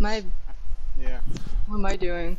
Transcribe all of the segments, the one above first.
My, Yeah. what am I doing?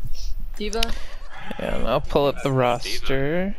D.Va? And I'll pull up the roster.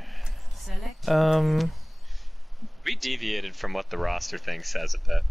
Um, We deviated from what the roster thing says a bit.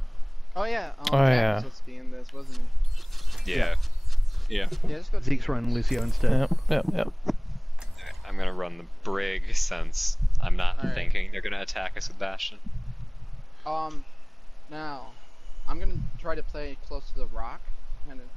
Oh yeah. Um, Oh, yeah. was supposed to be in this, wasn't he? Yeah. Yeah. Yeah, just go. Zeke's running Lucio instead. yep, yep, yep. I'm gonna run the Brig since I'm not Alright. thinking they're gonna attack us with Bastion. Um, now, I'm gonna try to play close to the rock, kind of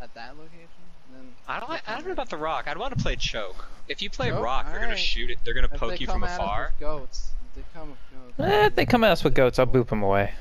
at that location. Then I don't. I don't know about the Rock. I'd want to play Choke. If you play Choke? Rock, they're gonna Alright. shoot it. They're gonna if poke they you come from at us afar. with goats. If they come with goats. Eh, if they come at us with goats, I'll boop them away.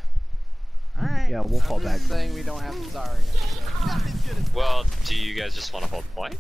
All right. Yeah, we'll fall I'm just back. Saying we don't have Zarya. So. Well, do you guys just want to hold point?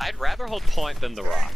I'd rather hold point than the Rock.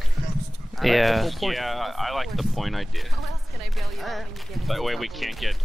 Yeah. Yeah, I I like the point idea. How else can I bail you out Alright. when you get That way we can't get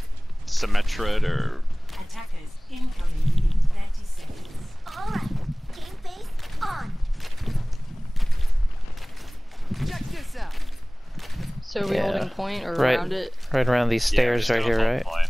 Symmetra or Attackers incoming in 30 seconds. Alright, game face on. So are we Yeah. holding point or Right. around it? Right around these stairs just right here, right? point.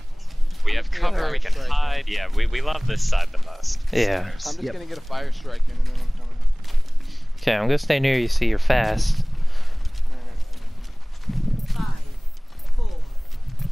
We have cover. fire We can strike. hide. Yeah, we we love this side the most. Yeah. I'm just Yep. gonna get a fire strike in and then I'm coming. Okay, I'm gonna stay near you so you're fast. Alright. Five, four,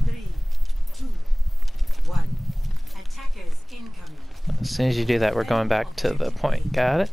three, two, one. Attackers incoming. As soon as you do that, we're going back to the point. Got it?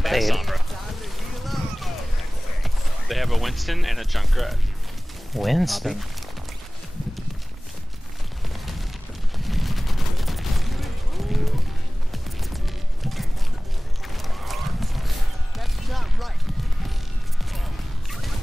Thanks, they have a Winston and a Junkrat. Winston.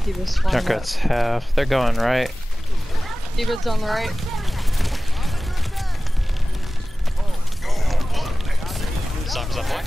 D.Va's flying Junkrat's half. They're going right. up. D.Va's on the right. Sombra's up point.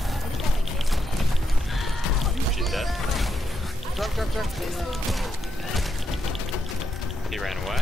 She's dead. Drop, drop, drop. He ran away.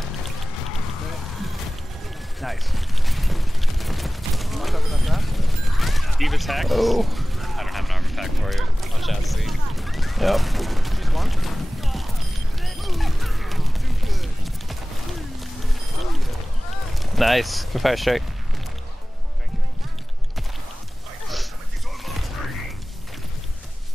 Nice. I'll cover that trap. D.Va's hack. Oh. I don't have an armor pack for you. Watch out, see. Yep. She's one. Nice. Good fire strike.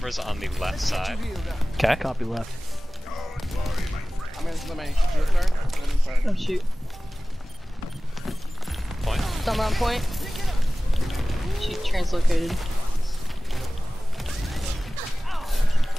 My own. Enemy Sombra's on the left side. Okay. Copy left. I'm gonna let my shield turn and then I'm Oh shoot. Point. Thumb on point. She translocated.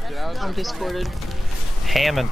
Get out. I'm discorded. Hammond.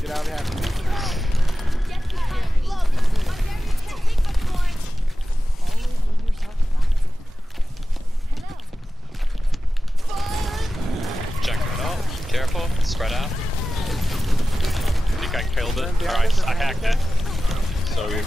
Get out of here. Check it out. Careful. Spread out. I think I killed it. Or I, I hacked it. So you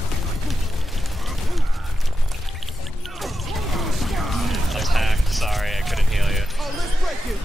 Attack. Sorry, I couldn't heal you. Oh,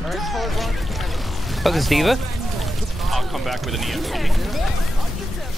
Alright, just hold one. Fuck is D.Va? I'll come back with an EMP.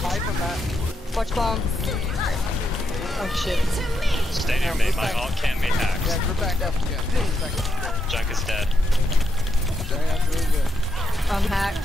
Hide from that. Watch bomb. Oh shit. Stay near me. My alt can be Yeah, hacked. group back up again. Up. Junk is dead. I'm hacked.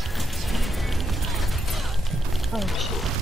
Oh shit.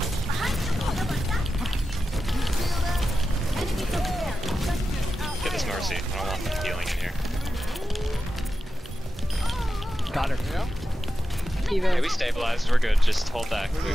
Get this Mercy. I don't want them healing in here. Got her. Yeah? D.Va. Okay, we stabilized. We're good. Just hold back. We-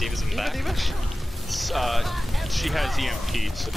D.Va's in the back. Uh, she has EMP. So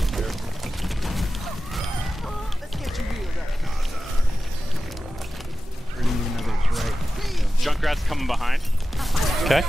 Junkrat's coming behind. Okay.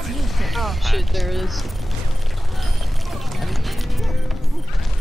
Oh shit, there it is.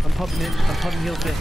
I'm pumping in. I'm pumping heals in.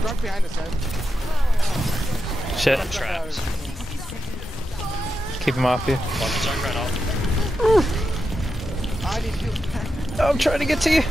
Drunk behind us, Ed. Shit. I'm trapped. Keep him off you. One Junkrat alt. I need you. I'm trying to get to you.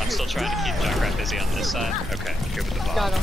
I'm still trying to keep Junkrat busy on this side. Okay, good with the bomb. Got him.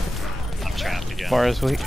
I'm trapped again. Mara's weak.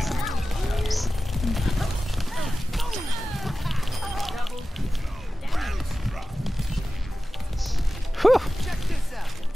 Whew.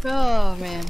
Oh man.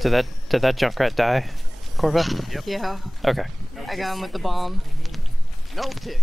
Did that did that Junkrat die, Corva? Yeah. Okay. I got him with the bomb. No ticks.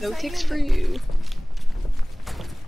No ticks for you.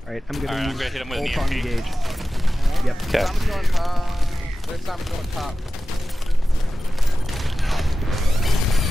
Alright, I'm gonna Alright, I'm gonna hit him with an EMP. engage. Yep. Okay. Simon's going top. There's Simon going top.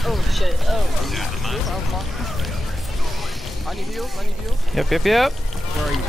Oh shit. Oh. I was lost. I need heals. I need heals. Yep, yep, yep. Where are you?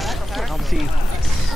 I'll see.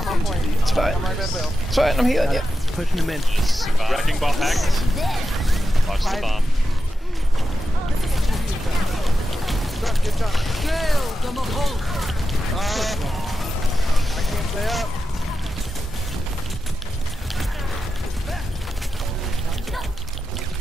I'm on point. It's fine. I'm right at It's fine. I'm healing. Yep. it. Pushing him in. Wrecking ball hacked. Watch the bomb. Good job. Good job. Uh, I can't stay up.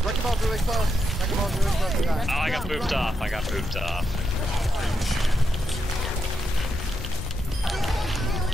Wrecking ball's really close. Wrecking ball's really close. to. Oh, I got booped off. I got booped off.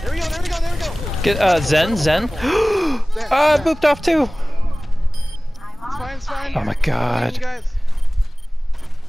There we go. There we go. There we go. Get uh Zen, Zen. Ah, there. booped off too. It's fine. It's fine. Oh my god. guys.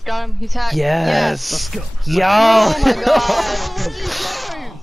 Got him. He's hacked. Yes. go. Yo. Oh my god.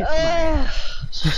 Ugh,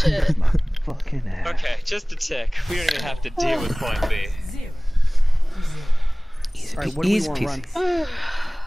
shit. Fucking ass. Okay, just a tick. We don't even have to deal with point B. Easy, Alright, what do we easy want peasy. to run?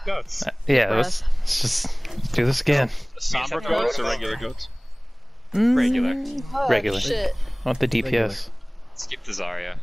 Goats. Uh, yeah, let's, let's just do this again. Sombra goats or regular goats? Regular. Oh, Regular. Shit. I want the DPS. Regular. Skip the Zarya.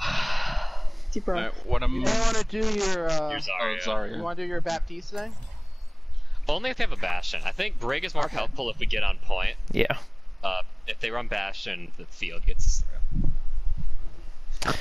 Deep breath. Alright, what am You want to do your uh, Your Oh, Zarya. you want to do your Baptiste thing? Only if they have a Bastion. I think Brig is more Okay. helpful if we get on point. Yeah. Uh, if they run Bastion, the field gets us through.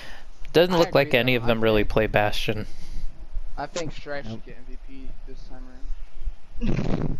Doesn't I look like any though. of them I really think- play Bastion. I think Strife Nope. should get MVP this time around.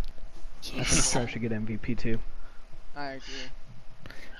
I think Strife should get MVP too. I agree.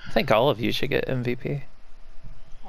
I think all of you should get MVP.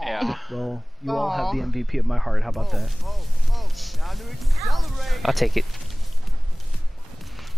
Yeah. Well, you all have the MVP of my heart. How about that? Oh, oh, now to accelerate. I'll take it.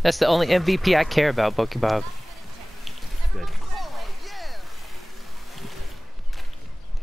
That's the only MVP I care about, Pokebob. Good.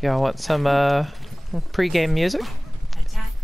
Y'all want some uh pre-game music?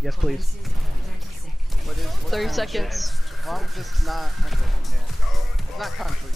Yes, please. 30 seconds. What is, what 30 kind of seconds. shit? As long as it's not. It's not country.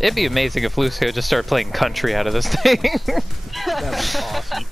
It'd be amazing if Lucio just started playing country out of this thing. That'd be awesome.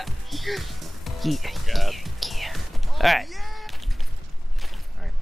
yeah, God. yeah. Alright. Alright.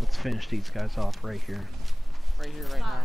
Let's finish these guys off right here. Right here, right now.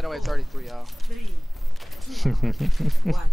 By the way, it's already oh. 3-0. Three, two, one.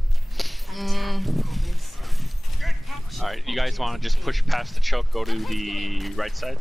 Alright, you guys want to just push past the choke, go to the right side?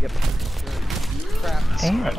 Yep. Crap. Damn.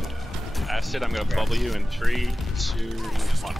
Acid, I'm gonna bubble you in three, two, one.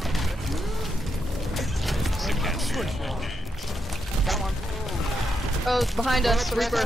So you. Got one. Oh, it's behind us. with the res, Reaper.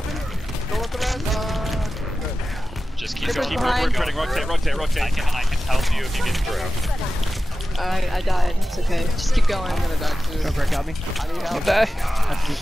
Go with the res. Good. Just keep going. behind. Keep Rotating, rotate, rotate, I can, I can help you if you get through. I, I died. It's okay. Just keep going. I'm gonna die too. Junkrat got me. I need help. Die. That's me.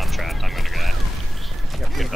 I'm trapped. I'm gonna die. Yep, you're.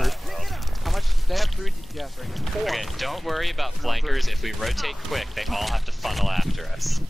How much? They have 3 DPS right now. Four. Okay, don't worry about flankers. If we rotate quick, they all have to funnel after us.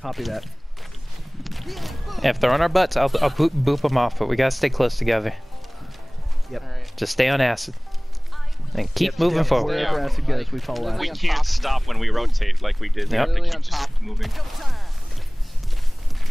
Copy that. If they're on our butts, I'll, I'll boop, boop them off, but we gotta stay close together. Alright. Just stay on acid. And keep Yep, moving yep, forward. Wherever acid goes, we follow We can't stop when we rotate like we did. We Yep. have to keep just moving.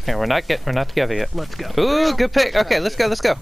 Okay, we're not get we're not together yet. Let's go. Ooh, good pick. Okay, let's go, let's go.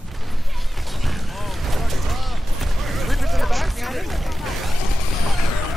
Reaper's in the back behind it.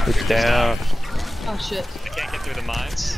Boop down. Oh shit. I can't get through the mines.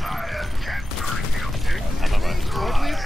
I'm on my way.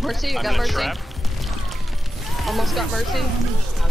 Mercy, you got mercy. trap. Almost got mercy.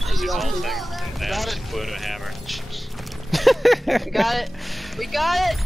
She's she's ulting. through. Damn, she flew into a hammer. We got it. We got it.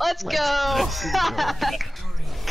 Let's go.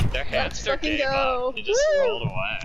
Their hands are game go. up. He just Woo. rolled away.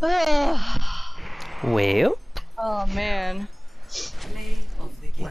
well, oh man. Play of the game.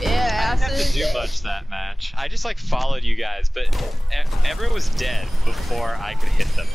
Yeah, I didn't have to do much that match. I just like followed you guys, but e- everyone was dead before I could hit them.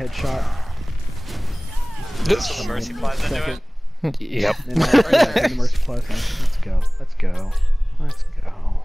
Got my headshot. So the mercy flies into it. yep. And now yeah, the mercy plus. Let's go. Let's go. Let's go.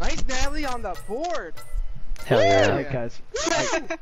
Nice Natalie on the board. Hell yeah. Alright, guys. I,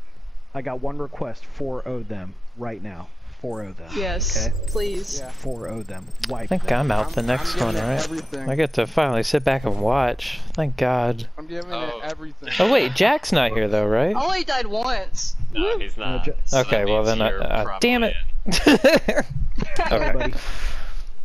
I got one request. 4 0 them right now. 4-0 them. Yes, Okay? please. Yeah. 4-0 them. Wipe I think them. I'm out the I'm- next I'm one, giving right? Everything. I get to finally sit back and watch. Thank God. I'm giving Oh. it everything. Oh wait, Jack's not here though, right? I only died once. No, he's not. ju- So Okay, well then, I, uh, damn it. in. okay, buddy.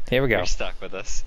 here we go. You're stuck with us.